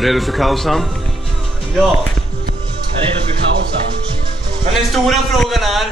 du redo för kaosan? Ja, jag är redo för kaosan? Men den stora frågan är...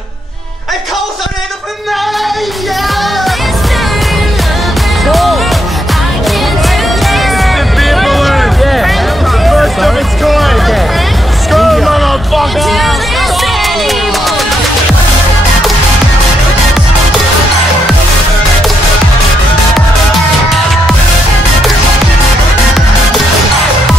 Är kaosan redo för mig? Yeah!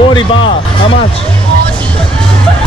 40 baht. How much? 40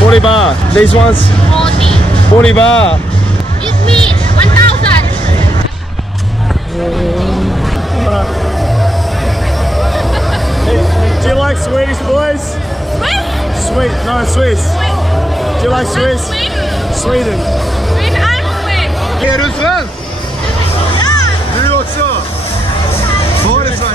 40 baht. These ones? 40 40 baht. It's me, 1000. Do you like Swedish boys? Sweet. No, Swiss. Do you like Swiss? Sweden. Sweden. Sweden and Sweden. Är du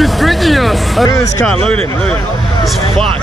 She's greeting us. Look at this cunt. Look at him. Look at him. He's fucked.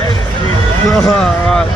Alright.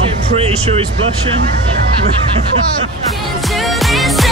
I'm pretty sure he's blushing.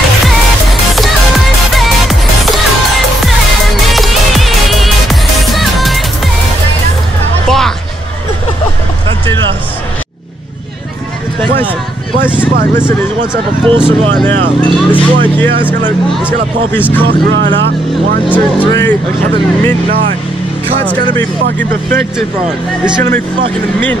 Place, place is fucked. Listen, he wants to have a foursome right now. This bloke here is gonna he's gonna pop his cock right up. One, two, three. Have a mint night. Cunt's gonna be fucking perfected, bro. It's gonna be fucking a mint.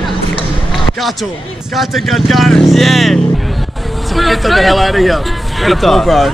Gato. Gato Gadgaris. Yeah. So get the hell out of here. Get a pull, bro.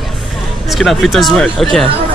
It's gonna fit us wet. Okay.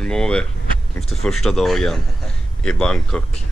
Hur mår vi? Efter första dagen i Bangkok.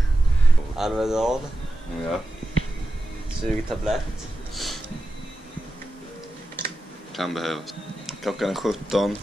Alvedon, Ja. sugtablett. Kan behövas. Klockan är 17.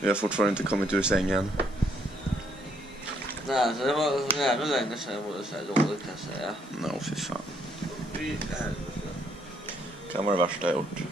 Vi har fortfarande inte kommit ur sängen. Nej, alltså det var så jävla länge sedan jag mådde så här dåligt kan jag säga. No, fy fan. Kan vara det värsta jag gjort.